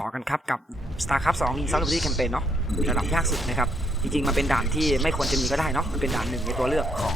ต่อกันครับกับ StarCraft 2 In South Campaign เนาะระดับยากสุดนะครับ จริงๆ มันเป็นด่านที่ไม่ควรจะมีก็ได้เนาะมันเป็นด่านหนึ่งในตัวเลือกของ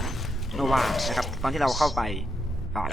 โนวานะครับตอนที่เราเข้าไป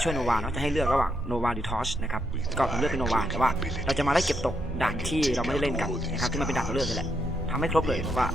ช่วยโนวาเนาะจะให้เลือกระหว่างโนวาหรือทอชนะครับก็ผมเลือกเป็นโนวาแต่ว่าเราจะมาได้เก็บตกด่านที่เราไม่ได้เล่นกันนะครับที่มันเป็นด่านตัวเลือกนี่แหละ ทำให้ครบเลยเพราะว่า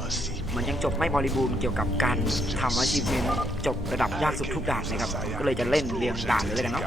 มันยังจบไม่บริบูรณ์เกี่ยวกับการทำอาชีพเป็นจบระดับยากสุดทุกด่านนะครับ ก็เลยจะเล่นเรียงด่านเลยกันเนาะ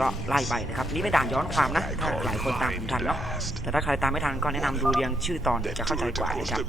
ก็ไล่ไปนะครับนี่เป็นด่านย้อนความนะถ้าหลายคนตามผมทันเนาะแต่ถ้าใครตามไม่ทันก็แนะนำดูเรียงชื่อตอนจะเข้าใจกว่านะครับ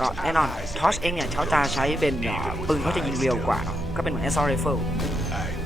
ก็แน่นอนทอชเองเนี่ยเขาจะใช้เป็นเอ่อปืนเขาจะยิงเร็วกว่าเนอะก็เป็นเหมือน assault rifle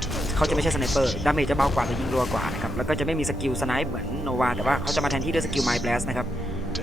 เขาจะไม่ใช่สไนเปอร์ดาเมจจะเบากว่าแต่ยิงรัวกว่านะครับแล้วก็จะไม่มีสกิลสไนป์เหมือนโนวาแต่ว่าเขาจะมาแทนที่ด้วยสกิลไมล์แบลสนะครับ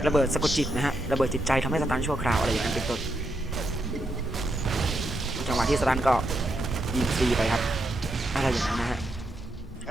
ระเบิดสะกดจิตนะฮะระเบิดจิตใจทำให้สตันชั่วคราวอะไรอย่างนั้นเป็นต้นจังหวะที่สตันก็ยิงฟรีไปครับอะไรอย่างนั้นนะฮะ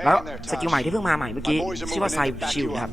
แล้วสกิลใหม่ที่เพิ่งมาใหม่เมื่อกี้ชื่อว่าไซชิลนะครับ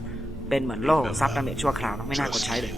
เป็นเหมือนโล่ซับดาเมจชั่วคราวนะไม่น่ากดใช้เลย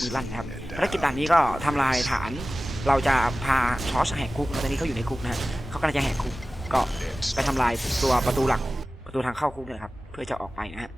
มือลั่นนะครับภารกิจด่านนี้ก็ทำลายฐาน เราจะพาชอชแหกคุกนะตอนนี้เขาอยู่ในคุกนะฮะเขากำลังจะแหกคุก ก็ไปทำลายตัวประตูหลักประตูทางเข้าคุกเนี่ยครับเพื่อจะออกไปนะฮะ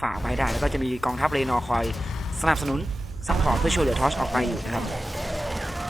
ฝ่าไปได้แล้วก็จะมีกองทัพเรนอคอย สนับสนุนซัพพอร์ตเพื่อช่วยเหลือทอชออกไปอยู่นะครับ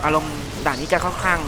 อารมณ์ด่านนี้จะค่อนข้าง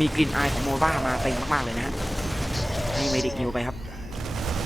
มีกลิ่นอายของโมบ้ามาเต็มมากๆเลยนะฮะให้เมดิกนิวไปครับ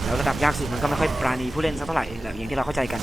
แล้วระดับยากสุดมันก็ไม่ค่อยปราณีผู้เล่นสักเท่าไหร่แบบอย่างที่เราเข้าใจกัน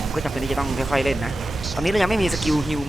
ผมก็จำเป็นที่จะต้องค่อยๆเล่นนะ ตอนนี้เรายังไม่มีสกิลฮิว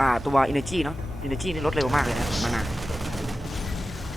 อ่าตัว Energy เนาะ Energy นี่ลดเร็วมากเลยนะ มานา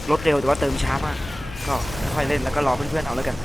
นลดเร็วแต่ว่าเติมช้ามาก ก็ค่อยเล่นแล้วก็รอเพื่อนๆเอาแล้วกัน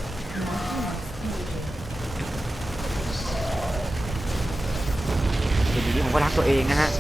เห็นอย่างนี้ผมก็รักตัวเองนะฮะ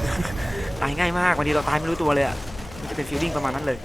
ตายง่ายมากวันนี้เราตายไม่รู้ตัวเลยอะมันจะเป็นฟีลลิ่งประมาณนั้นเลย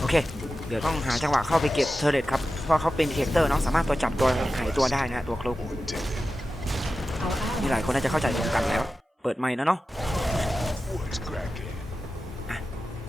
โอเค เดี๋ยวต้องหาจังหวะเข้าไปเก็บเทอร์เรตครับ เพราะเขาเป็นเทคเตอร์เนาะสามารถตัวจับตัวหายตัวได้นะฮะตัวคลุกนี่หลายคนน่าจะเข้าใจตรงกันแล้ว เปิดไมค์แล้วเนาะ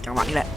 จังหวะนี้แหละ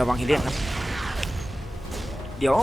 ระวังเฮเลียนครับ เดี๋ยว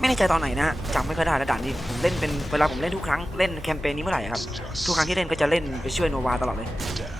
ไม่แน่ใจตอนไหนนะจำไม่ค่อยได้แล้วด่านนี้ผมเล่นเป็นเวลาผมเล่นทุกครั้งเล่นแคมเปญนี้เมื่อไหร่ครับทุกครั้งที่เล่นก็จะเล่นไปช่วยโนวาตลอดเลย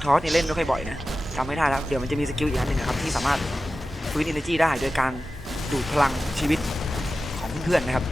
ทอสนี่เล่นไม่ค่อยบ่อยนะจำไม่ได้แล้วเดี๋ยวมันจะมีสกิลอีกอันหนึ่งนะครับที่สามารถฟื้น energy ได้โดยการดูดพลังชีวิตของเพื่อนๆนะครับ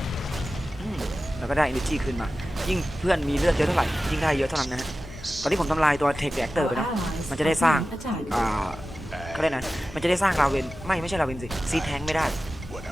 แล้วก็ได้ energy คืนมา ยิ่งเพื่อนมีเลือดเยอะเท่าไหร่ยิ่งได้เยอะเท่านั้นนะฮะตอนที่ผมทำลายตัว tech reactor ไปนะมันจะได้สร้างอ่า ก็ได้นะ มันจะได้สร้างราเวนไม่ไม่ใช่ราเวนสิซีแทงไม่ได้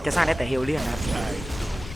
จะสร้างได้แต่เฮลเลียนนะครับ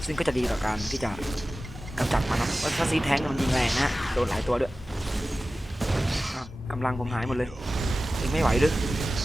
ซึ่งก็จะดีต่อการที่จะกำจัดมันนะเพราะถ้าซีแทงมันยิงแรงนะฮะโดนหลายตัวด้วยกำลังผมหายหมดเลยยังไม่ไหวด้วย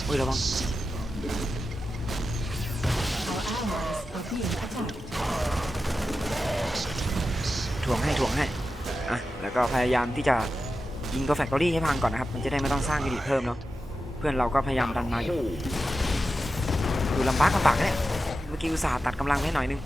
อุ้ยระวังถ่วงให้ถ่วงให้อะแล้วก็พยายามที่จะยิงตัวแฟคทอรี่ให้พังก่อนนะครับ มันจะได้ไม่ต้องสร้างยูนิตเพิ่มเนาะ พื่อนเราก็พยายามดันมาอยู่ดูลำบากลำบากเนี่ยเมื่อกี้อุตส่าห์ตัดกำลังให้หน่อยนึง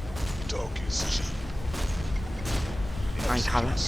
มาอีกครั้งแล้ว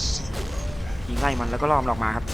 ยิงไล่มันแล้วก็ล่อมออกมาครับ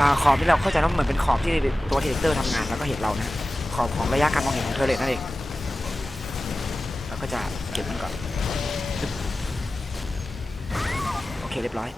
อ่าขอบที่เราเข้าใจว่าเหมือนเป็นขอบที่ตัวเทเลเตอร์ทำงานแล้วก็เห็นเรานะขอบของระยะการมองเห็นของเทเลตนั่นเองแล้วก็จะเก็บมันก่อน เคเรียบร้อย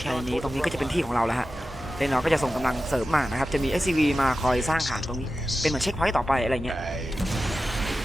แค่นี้ตรงนี้ก็จะเป็นที่ของเราแล้วฮะเลนเราก็จะส่งกำลังเสริมมานะครับ จะมี SCV มาคอยสร้างฐานตรงนี้ เป็นเหมือนเช็คพอยต์ต่อไปอะไรเงี้ย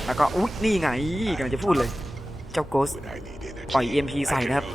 แล้วก็อุ๊ยนี่ไงกำลังจะพูดเลย เจ้าโกสปล่อย EMP ใส่นะครับ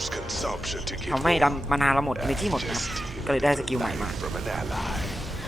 ทำให้ดำมานานเราหมด energy หมดนะครับ ก็เลยได้สกิลใหม่มา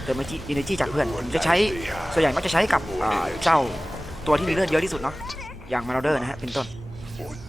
เติม energy energy จากเพื่อน ผมจะใช้ ส่วนใหญ่ก็จะใช้กับอ่าเจ้าตัวที่มีเลือดเยอะที่สุดเนาะ อย่างมาราเดอร์นะฮะ เป็นต้น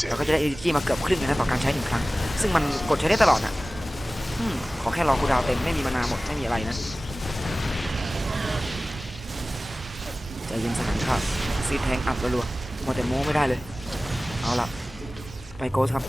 เราก็จะได้ energy มาเกือบครึ่งนะต่อการใช้หนึ่งครั้ง ซึ่งมันกดใช้ได้ตลอดนะอืมขอแค่รอคูดาวเต็มไม่มีมานาหมดไม่มีอะไรนะใจเย็นสถานข่าซีแทงอัดรัวๆมดแต่โม้ไม่ได้เลย เอาละไปโกสครับ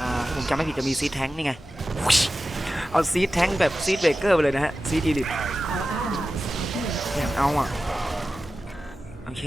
อ่าถ้าผมจำไม่ผิดจะมีซีแทงนี่ไง เอาซีแทงแบบซีเบเกอร์ไปเลยนะฮะซีดอีลิทอย่างเอาอะ โอเค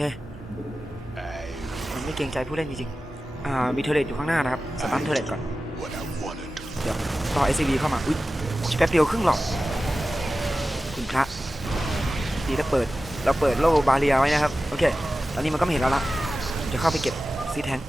กรงใจผู้เล่นจริงๆ อ่า มีเทอร์เลตอยู่ข้างหน้านะครับ สตันเทอร์เลตก่อน เดี๋ยว ต่อ SCV เข้ามา อุ้ยแป๊บเดียวครึ่งหลอดคุณพระ ดีถ้าเปิด เราเปิดโลบาเรียไว้นะครับ โอเค ตอนนี้มันก็ไม่เห็นแล้วละผมจะเข้าไปเก็บซีแทง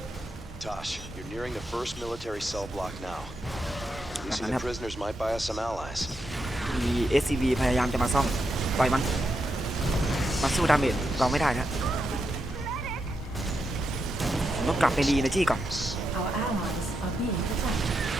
Tosh, you're nearing the first military cell block now. Releasing Yep. the prisoners might buy us some allies. มีมี SCV พยายามจะมาซ่อมปล่อยมัน มาสู้ดาเมจเราไม่ได้นะ ผมต้องกลับไปรีนะจี้ก่อน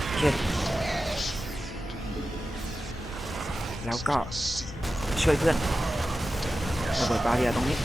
โอเคแล้วก็ช่วยเพื่อนระเบิดบาเรียตรงนี้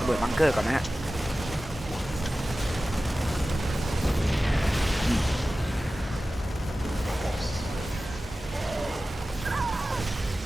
ระเบิดบังเกอร์ก่อนนะฮะ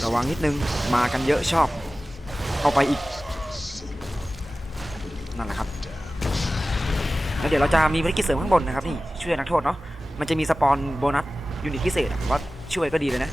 ระวังนิดนึงมากันเยอะชอบ เอาไปอีก เดี๋ยวเราจะมีภารกิจเสริมข้างบนนะครับนี่ช่วยนักโทษเนาะมันจะมีสปอนโบนัสยูนิตพิเศษว่าช่วยก็ดีเลยนะ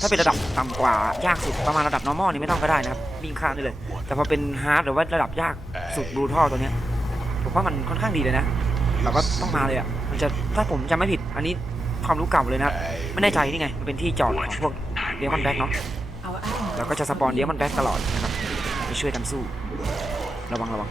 ถ้าเป็นระดับต่ำกว่ายากสุดประมาณระดับ normal นี่ไม่ต้องก็ได้นะครับวิ่งข้ามได้เลย แต่พอเป็น hard หรือว่าระดับยากสุด brutal ตัวเนี้ยผมว่ามันค่อนข้างดีเลยนะเราก็ต้องมาเลยอะมันจะถ้าผมจำไม่ผิดอันนี้ความรู้เก่าเลยนะไม่แน่ใจนี่ไงมันเป็นที่จอดของพวกเดียมอนแบ็กเนาะแล้วก็จะสปอนเดียมอนแบ็กตลอดนะครับไปช่วยกันสู้ ระวังระวัง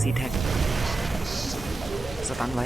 ซีแท็ก สตันไว้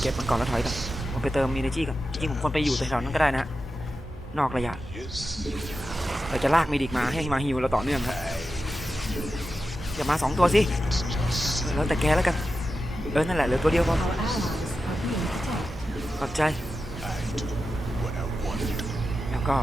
เก็บมันก่อนแล้วถอยก่อนผมไปเติม energy ก่อนจริงผมควรไปอยู่แถวๆนั้นก็ได้นะฮะนอกระยะเราจะลากเมดิกมาให้มาฮิวเราต่อเนื่องครับอย่ามาสองตัวสิแล้วแต่แกแล้วกันเออนั่นแหละเหลือตัวเดียวพอขอบใจ แล้วก็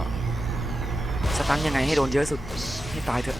สตันยังไงให้โดนเยอะสุดให้ตายเถอะ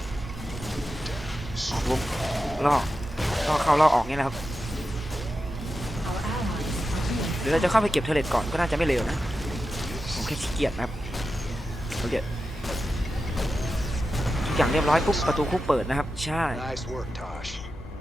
ออกวงล่อ ล่อเข้าล่อออกเนี่ยแหละครับ Our allies are being หรือเราจะเข้าไปเก็บเทเลตก่อนก็น่าจะไม่เร็วนะผมแค่ขี้เกียจนะครับโอเคทุกอย่างเรียบร้อยปุ๊บประตูคุกเปิดนะครับ ใช่ Nice work, Tosh.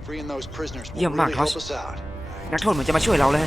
Freeing those prisoners will Yeah, really Mark, help Tosh. us out. นักโทษเหมือนจะมาช่วยเราเลย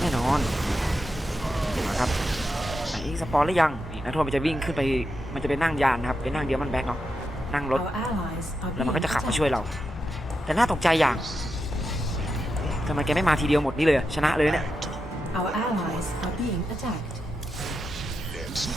แน่นอนมาครับไหนสปอนหรือยังนี่นักโทษมันจะวิ่งขึ้นไปมันจะไปนั่งยานนะครับไปนั่งเดียวมันแบ็กเนาะนั่งรถ Our allies are แล้ว being มันก็จะขับมา attacked. ช่วยเรา แต่น่าตกใจอย่างทำไมแกไม่มาทีเดียวหมดนี่เลยอะชนะเลยเนี่ย Our allies are being attacked.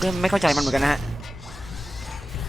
ก็ไม่เข้าใจมันเหมือนกันนะฮะ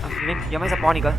อะไม่ยังไม่สปอนอีกเหรอ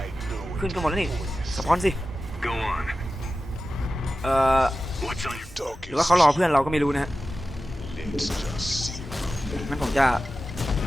I know ขึ้นกันหมดแล้วนี่สปอนสิ Go on. เอ่อ What's on your dog หรือว่าเขารอเพื่อนเราก็ไม่รู้นะฮะ Let's just see. งั้นผมจะ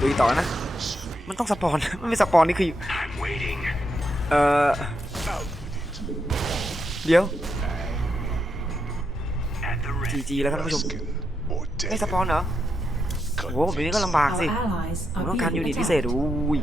ลุยต่อนะ มันต้องสปอน มันไม่สปอนนี่คือ I'm waiting. เอ่อ เดี๋ยว At the ready. จีจีแล้วครับท่านผู้ชม ไม่สปอนเหรอโอ้โหแบบนี้ก็ลำบากสิผมต้องการยูนิตพิเศษอุ้ย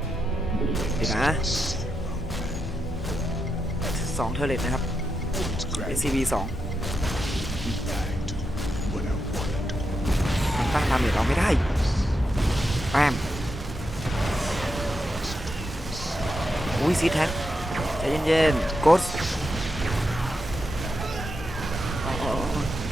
เดี๋ยวนะสองเทเลตนะครับ SCV สองตั้งดาเมจเราไม่ได้แปมอุ้ยซีแท็ก ใจเย็นๆกส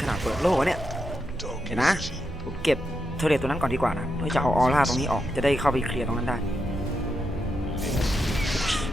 ขนาดเปิดโลกวะเนี่ยเห็นนะผมเก็บเทเรตตัวนั้นก่อนดีกว่านะเพื่อจะเอาออร่าตรงนี้ออกจะได้เข้าไปเคลียร์ตรงนั้นได้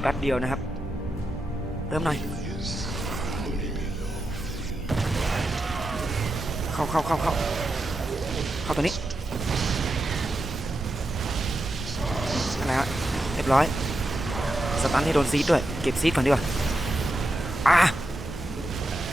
แป๊บเดียวนะครับเติมหน่อยเข้าเข้าเข้าเข้าเข้าตัวนี้อะไรฮะเรียบร้อย สตันให้โดนซีดด้วย เก็บซีดก่อนดีกว่าอะ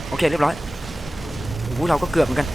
โอเคเรียบร้อยโอ้โหเราก็เกือบเหมือนกัน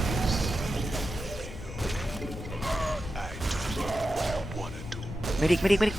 ไม่ดิกไม่ดิกไม่ดิก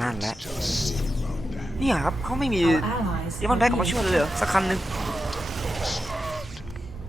นั่นแหละเนี่ยครับเขาไม่มีเดี๋ยวมันแบ็กออกมาช่วยเลยเหรอสักคันหนึ่ง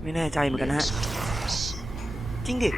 ไม่แน่ใจเหมือนกันนะฮะ จริงดิ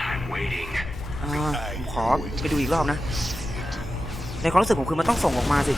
อ่าผมขอไปดูอีกรอบนะ ในความรู้สึกผมคือมันต้องส่งออกมาสิ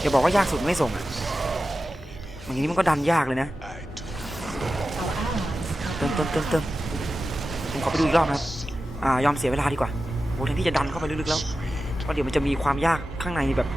อย่าบอกว่ายากสุดไม่ส่งอะอย่างนี้มันก็ดันยากเลยนะเติมเติมเติมเติมผมขอไปดูอีกรอบนะครับอ่ายอมเสียเวลาดีกว่าโหแทนที่จะดันเข้าไปลึกๆแล้วเพราะเดี๋ยวมันจะมีความยากข้างในแบบ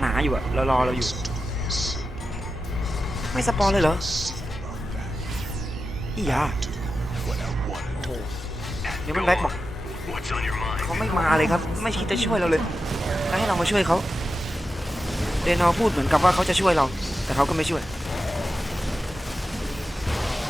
หนาๆอยู่อะรอรอเราอยู่ ไม่สปอนเลยเหรออีหยาโอ้โหเดี๋ยวมันแบ็คบอก เขาไม่มาเลยครับ ไม่คิดจะช่วยเราเลยแล้วให้เรามาช่วยเขาเดนอพูดเหมือนกับว่าเขาจะช่วยเรา แต่เขาก็ไม่ช่วย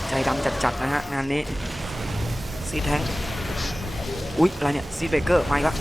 ใจดำจัดๆนะฮะงานนี้ซีแทงอุ๊ยอะไรเนี่ยซีเบเกอร์มาอีกแล้ว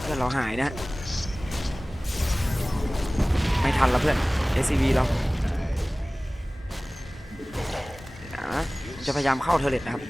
เพื่อนเราหายนะฮะไม่ทันแล้วเพื่อน SCV เรา ผมจะพยายามเข้าเทเลตนะครับ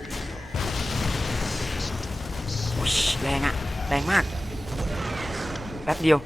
แรงอะแรงมากแป๊บเดียว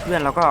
เพื่อนเราก็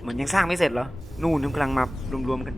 เหมือนยังสร้างไม่เสร็จเหรอ นู่นนึงกำลังมารวมๆกัน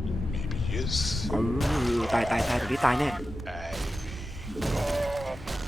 Yes. เอตายตายตายตรงนี้ตายแน่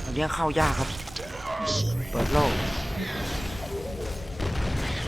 ตอนนี้เข้ายากครับ เปิดโล่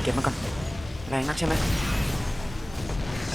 เก็บมาก่อน แรงนักใช่ไหม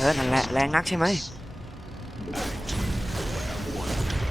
ออนั่นแหละแรงนักใช่ไหม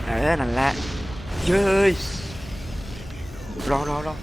เออนั่นแหละเย้ยรอรอรอ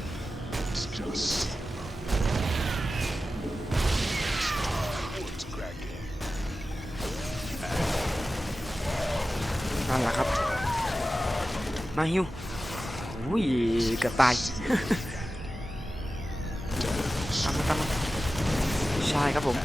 นั่นแหละครับ มาฮิวอุ้ยเกือบตายตามมาตามมาใช่ครับผม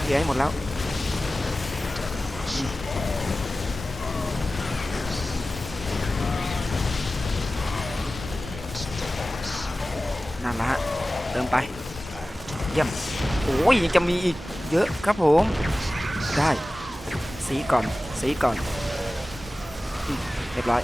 เคลียร์ให้หมดแล้ว อ้ยยังจะมีอีกเยอะครับผม ได้สีก่อนสีก่อนเรียบร้อย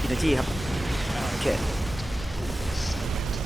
อินเนอร์จีครับโอเค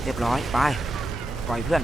เรียบร้อยไปปล่อยเพื่อน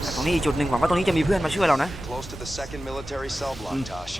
แต่ตรงนี้อีกจุดหนึ่งหวังว่าตรงนี้จะมีเพื่อนมาช่วยเรานะ Close to the second military cell block, Mm. Tosh.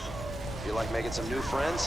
Feel like making some new friends?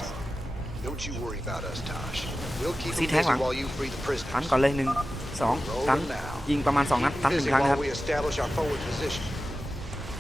Don't you worry about us, Tosh. We'll keep See, them Thang busy Lang. while you free the ตัน prisoners. ก่อนเลยหนึ่ง สองตันยิงประมาณสองนัดตันหนึ่ง Busy ครั้งนะครับ while we establish our forward position.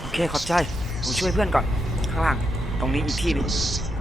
โอเคขอบใจผมช่วยเพื่อนก่อน ข้างล่าง ตรงนี้อีกที่หนึง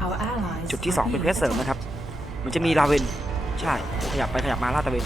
Our allies จุดที่ are 2เป็น being เพชรเสริม attacked. นะครับ มันจะมีลาเวนใช่ขยับไปขยับมาลาดตระเวน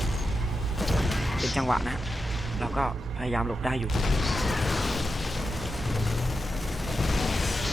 เป็นจังหวะนะเราก็พยายามหลบได้อยู่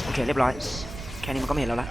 โอเคเรียบร้อย แค่นี้มันก็ไม่เห็นแล้วละ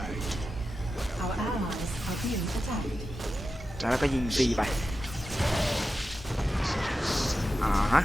Our allies are being attacked. แล้วเราก็ยิงฟรีไป อ่าฮะ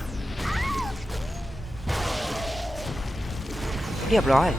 เรียบร้อย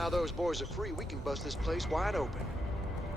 Now those boys are free, we can bust this place wide open.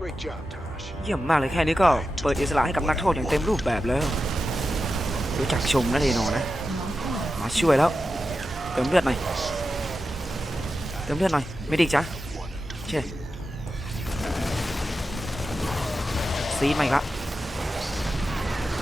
Great job, Tosh. เยี่ยมมากเลยแค่นี้ก็เปิดอิสระให้กับนักโทษอย่างเต็มรูปแบบแล้ว รู้จักชมนะเรโนนะ มาช่วยแล้ว เติมเลือดหน่อย เติมเลือดหน่อย ไม่ดิกจ้ะเช่ซีดมาอีกแล้ว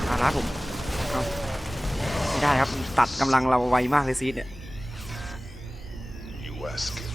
อาร้าผมเอา ไม่ได้ครับ ตัดกำลังเราไวมากเลยซีดเนี่ย You asking?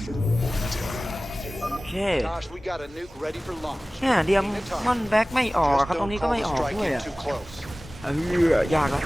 โอเค Tosh, we got a nuke ready for launch. เนี่ยเดียม Taking the time. มอนแบ็กไม่ออกอะ Just ครับตรง don't นี้ก็ call ไม่ the ออก strike ด้วย in อะ too close. เออยากละ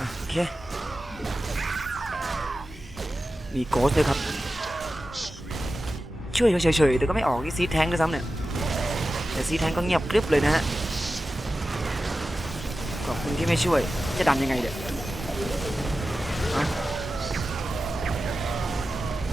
อะโอเคมีโกสด้วยครับช่วยเฉยๆแต่ก็ไม่ออกที่ซีแทงด้วยซ้ำเนี่ยแต่ซีแทงก็เงียบกริบเลยนะฮะ ขอบคุณที่ไม่ช่วย จะดันยังไงเดี๋ยว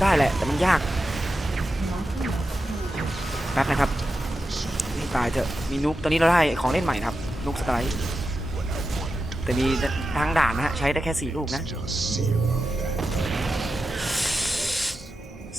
ได้แหละ แต่มันยากแป๊บนะครับนี่ตายเถอะ มีนุกตอนนี้เราได้ของเล่นใหม่ครับ นุกสไตร์แต่มีทางด่านนะฮะ ใช้ได้แค่สี่ลูกนะ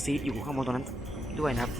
ซีดอยู่ข้างบนตรงนั้นด้วยนะครับ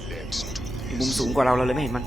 อยู่มุมสูงกว่าเราเราเลยไม่เห็นมัน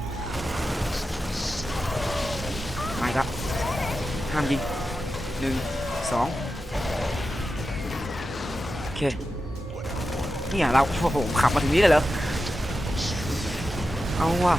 ไมาอีกแล้ว ห้ามยิงหนึ่งสองโอเคเนี่ยเราโอ้โหขับมาถึงนี้เลยเหรอเอาว่ะ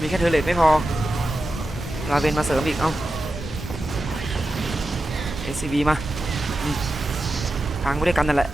มีแค่เทอเลตไม่พอลาเวนมาเสริมอีกเอา SCB มาอืมทางไปด้วยกันนั่นแหละ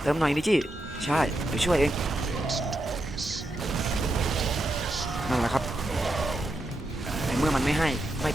เติมหน่อยดิจี้ใช่เดี๋ยวช่วยเอง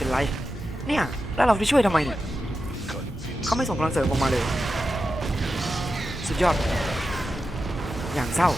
เป็นไร เนี่ย แล้วเราไปช่วยทำไมเนี่ยเขาไม่ส่งกำลังเสริมออกมาเลย สุดยอด อย่างเศร้า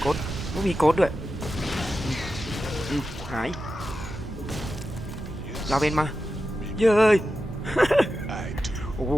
โกดไม่มีโกดด้วยอือหาย เราเป็นมา เย้ยโอ้โห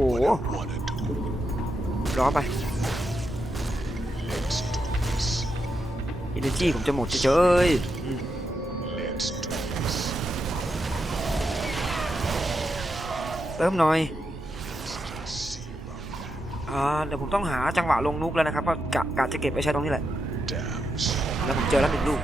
รอไปอินเนอร์จีผมจะหมดจะเจย เติมหน่อยอ่าเดี๋ยวผมต้องหาจังหวะลงนุกแล้วนะครับเพราะกะกะจะเก็บไปใช้ตรงนี้แหละแล้วผมเจอแล้วหนึ่งลูก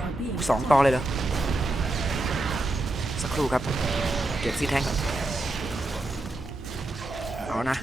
สองต่อเลยเหรอสักครู่ครับ เก็บซีแทงก่อนเอานะ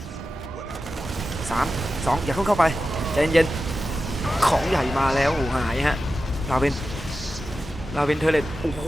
สามสองอย่าเข้าเข้าไปใจเย็นๆของใหญ่มาแล้วโอ้หายฮะลาเวนลาเวนเทเลตโอ้โห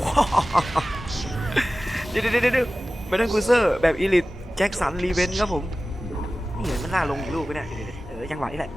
เดี๋ยวเดี๋ยวเดี๋ยวเดี๋ยวเบนคูเซอร์แบบอีลิท แจ็คสันรีเวนครับผมนี่เลยมันน่าลงอีกลูกไปเนี่ยเออจังหวะนี้แหละ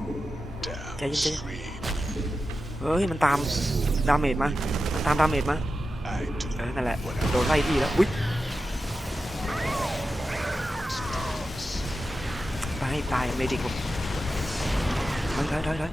ใจเย็นใจเฮ้ยมันตามดาเมจมามันตามดาเมจมาเออนั่นแหละโดนไล่ที่แล้วอุ้ยตายตายเมดิกผมถอยถอยถอย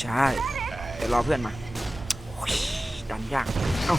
ใช่เดี๋ยวรอเพื่อนมาโอ้ยดันยากเอ้า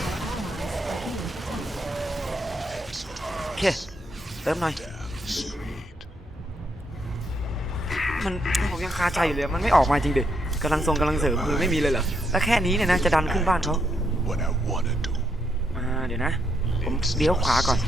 โอเคเติมหน่อยมันผมยังคาใจอยู่เลยมันไม่ออกมาจริงดิกำลังทรงกำลังเสริมคือไม่มีเลยเหรอแล้วแค่นี้เนี่ยนะจะดันขึ้นบ้านเขา What I wanna do. อ่าเดี๋ยวนะ ผมเลี้ยวขวาก่อน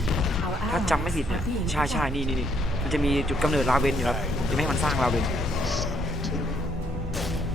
Our ถ้า allies จำไม่ผิดเนี่ย are being ใช่ใช่ attacked. นี่นี่นี่มันจะมีจุดกำเนิดลาเวนอยู่ครับจะไม่ให้มันสร้างลาเวน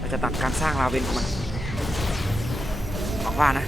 เราจะตัดการสร้างลาเวนของมันหวังว่านะ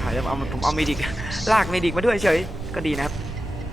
ถ่ายแล้วเอาผมเอาเมดิกลากเมดิกมาด้วยเฉยก็ดีนะครับ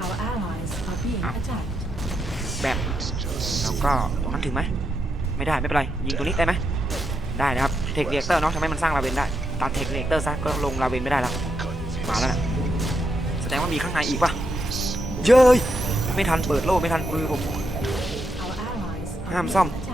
Our allies are being Ow. attacked. แบบแล้วก็ตรงนั้นถึงไหมไม่ได้ไม่เป็นไรยิงตรงนี้ได้ไหมได้นะครับเทคเรียกเตอร์เนาะทำให้มันสร้างลาเวนได้ตัดเทคเรียกเตอร์ซะก็ลงลาเวนไม่ได้แล้วมาแล้วนะแสดงว่ามีข้างในอีกป่ะเย้ยไม่ทันเปิดโล่ไม่ทันมือผม Our allies are Ham being xong.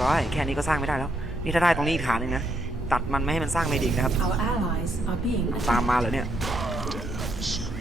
รียบร้อย แค่นี้ก็สร้างไม่ได้แล้ว นี่ถ้าได้ตรงนี้อีกฐานหนึงนะ ตัดมันไม่ให้มันสร้างเมดิกนะครับ Our allies are being ตาม attacked. มาเหรอเนี่ย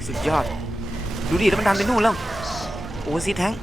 สุดยอด ดูดิแล้วมันดันไปนู่นแล้ว โอ้ซีแทง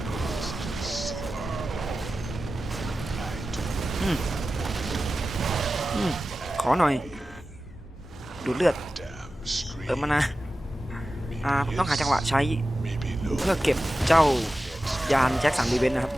อืมอืมขอหน่อย ดูดเลือดเติมมานะอ่าผมต้องหาจังหวะใช้เพื่อเก็บเจ้ายานแจ็คสันรีเวนนะครับ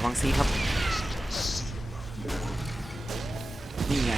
ระวังซีครับ นี่ไง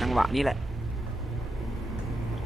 จังหวะนี้แหละ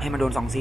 ให้มันโดนสองซี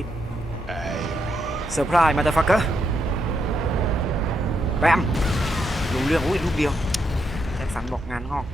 เซอร์ไพรส์มาเตอร์ฟักเกอร์แบมรู้เรื่องอุ้ยลูกเดียวแจ็คสันบอกงานงอก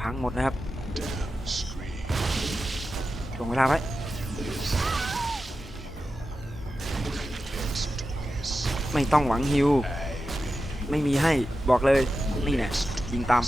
พังหมดนะครับถ่วงเวลาไว้ไม่ต้องหวังฮิว ไม่มีให้บอกเลยนี่แน่ยิงตาม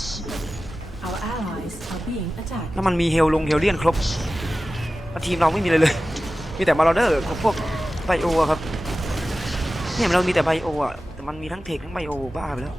Our allies are being attacked. แล้วมันมีเฮลลงเฮลเลียนครบแล้วทีมเราไม่มีเลยเลย มีแต่มาราเดอร์กับพวกไบโออะครับเนี่ยเรามีแต่ไบโออะแต่มันมีทั้งเทคทั้งไบโอบ้าไปแล้ว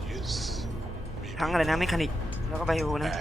ทั้งอะไรนะเมคานิก แล้วก็ไบโอนะ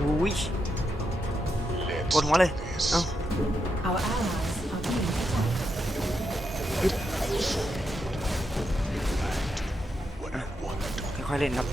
อุ้ยปวดหัวเลย เอ้า Our allies ค่อยเล่นครับ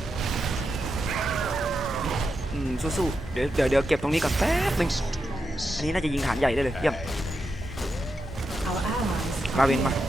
อืมสู้ๆเดี๋ยวเดี๋ยวเดี๋ยวเก็บตรงนี้ก่อนแป๊บหนึงอันนี้น่าจะยิงฐานใหญ่ได้เลยเยี่ยม Our allies are Ba bên being mà. attacked.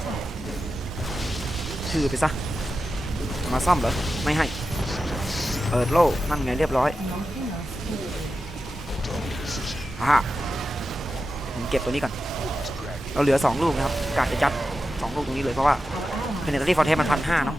ชื่อไปซะ มาซ่อมเหรอ ไม่ให้เปิดโล่นั่นไงเรียบร้อย Not enough fuel. อ่าผมเก็บตัวนี้ก่อน เราเหลือ 2 ลูกนะครับกาจะจัด2ลูกตรงนี้เลยเพราะว่า Our เพน allies เนตตี้ฟอร์เทมันพันห้าเนาะ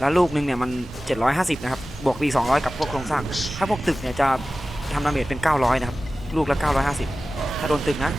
แล้วลูกหนึ่งเนี่ยมัน 750 นะครับ บวกปี200 กับพวกโครงสร้าง ถ้าพวกตึกเนี่ยจะทำดาเมจเป็น 900 นะครับ ลูกละ 950 ถ้าโดนตึกนะ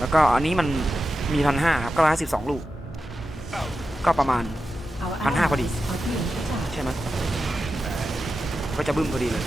แล้วก็อันนี้มันมีพันห้าครับ 952 ลูก ก็ประมาณ our พันห้าพอดี allies are being attacked. ใช่ไหมก็จะบึ้มพอดีเลย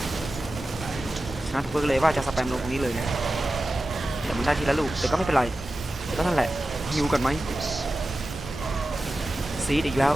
ชนะเพิร์กเลยว่าจะสแปมลงตรงนี้เลยนะแต่มันได้ทีละลูก แต่ก็ไม่เป็นไร ก็นั่นแหละฮิวกันไหม ซีดอีกแล้ว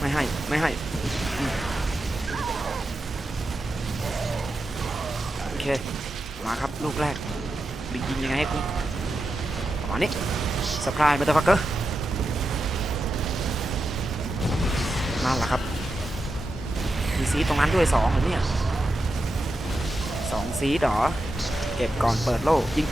ไม่ให้ ไม่ให้ โอเค มาครับ ลูกแรกบิงยิงยังไงให้คุณประมาณนี้สปายมาตอร์ฟักเกอร์นั่นแหละครับมีซีดตรงนั้นด้วยสองเหรอเนี่ยสองซีดเหรอ เก็บก่อนเปิดโล่ยิง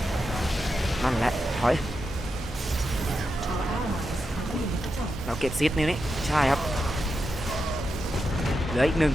นั่นแหละ ถอย เก็บซีดนิ้วนี้ใช่ครับ เหลืออีกหนึ่ง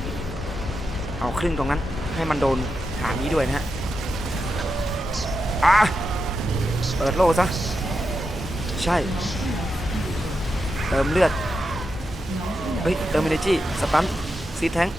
เอาครึ่งตรงนั้น ให้มันโดนฐานนี้ด้วยนะฮะอะเปิดโล่ซะใช่ เติมเลือด เฮ้ย เติมเอเนจีสตันซีแทง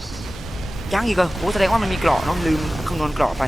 ยังอีกเหรอโอ้แสดงว่ามันมีเกราะเนาะลืมคำนวณเกราะไป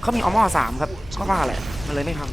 เขามีออมอสามครับ ก็ว่าแหละ มันเลยไม่พัง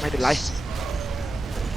ไม่เป็นไร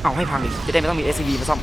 เอาให้พังอีกจะได้ไม่ต้องมี SCV มาซ่อม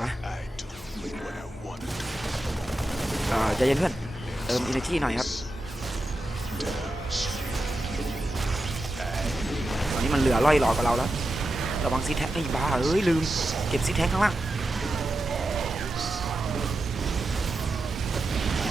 มาเอ่อใจเย็นเพื่อน เติม energy หน่อยครับ ตอนนี้มันเหลือล่อยหลอกกับเราแล้ว ระวังซีแท็กไอ้บ้าเอ้ยลืม เก็บซีแท็กข้างล่าง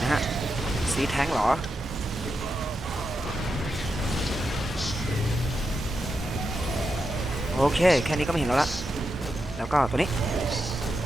นะฮะซีแท็งเหรอ โอเค แค่นี้ก็ไม่เห็นแล้วละ แล้วก็ตัวนี้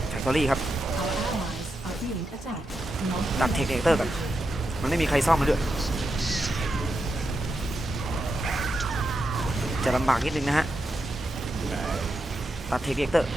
แฟคทอรี่ครับ Our allies are being attacked. Not ตัดเทคเนเตอร์กัน มันไม่มีใครซ่อมมันด้วย จะลำบากนิดนึงนะฮะตัดเทคเนเตอร์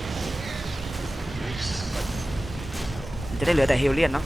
จะได้เหลือแต่เฮลเลียนเนาะ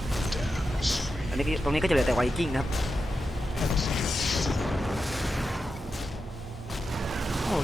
อันนี้ตรงนี้ก็จะเหลือแต่ไวกิ้งนะครับ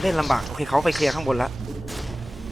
เล่นลำบาก โอเคเขาไปเคลียร์ข้างบนแล้ว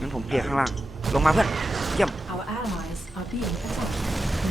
งั้นผมเคลียร์ข้างล่าง ลงมาเพื่อน เยี่ยม our allies are being attacked.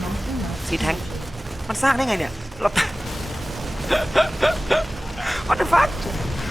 Not enough. ซีแทงมันสร้างได้ไงเนี่ย เรา What the fuck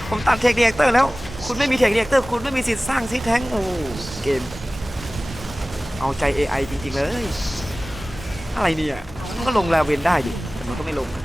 ผมตัดเทคเรียกเตอร์แล้ว คุณไม่มีเทคเรียกเตอร์ คุณไม่มีสิทธิ์สร้างซีแทงโอ้เกม เอาใจ AI จริง ๆ เลย อะไรเนี่ยมันก็ลงลาเวนได้ดิ แต่มันก็ไม่ลงอะ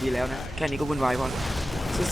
ดีแล้วนะ แค่นี้ก็วุ่นวายพอแล้ว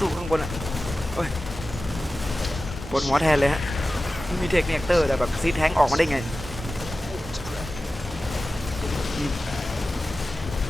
สู้ๆข้างบนอะโอ้ย ปวดหัวแทนเลยฮะไม่มีเทคเรียเตอร์แต่แบบซีแทงออกมาได้ไง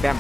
แบม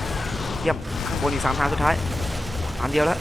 เยี่ยมข้างบนอีกสามทางสุดท้ายอันเดียวแล้ว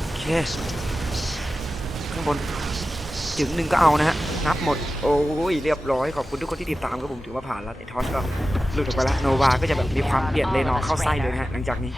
โอเคข้างบนถึงหนึ่งก็เอานะฮะนับหมด โอ้ยเรียบร้อยขอบคุณทุกคนที่ติดตามครับผมถือว่าผ่านแล้วไอทอสก็หลุดออกไปแล้วโนวาก็จะแบบมีความเบียดเลนอเข้าไส้เลยนะฮะหลังจากนี้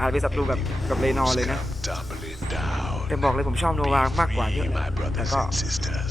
กลายเป็นศัตรูแบบกับเลนอเลยนะ แต่บอกเลยผมชอบโนวามากกว่าเยอะแต่ก็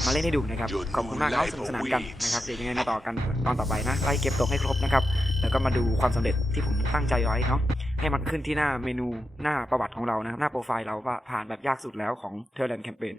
มาเล่นให้ดูนะครับ ขอบคุณมากครับสนุกสนานกันนะครับ เดี๋ยวยังไงมาต่อกันตอนต่อไปนะ ไล่เก็บตกให้ครบนะครับ แล้วก็มาดูความสำเร็จที่ผมตั้งใจไว้เนาะ ให้มันขึ้นที่หน้าเมนูหน้าประวัติของเรานะครับ หน้าโปรไฟล์เราว่าผ่านแบบยากสุดแล้วของเทอร์แลนด์แคมเปญ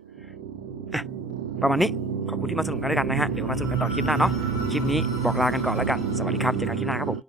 ประมาณนี้ ขอบคุณที่มาสนุกกันด้วยกันนะฮะ เดี๋ยวมาสนุกกันต่อคลิปหน้าเนาะ คลิปนี้บอกลากันก่อนแล้วกัน สวัสดีครับ เจอกันคลิปหน้าครับผม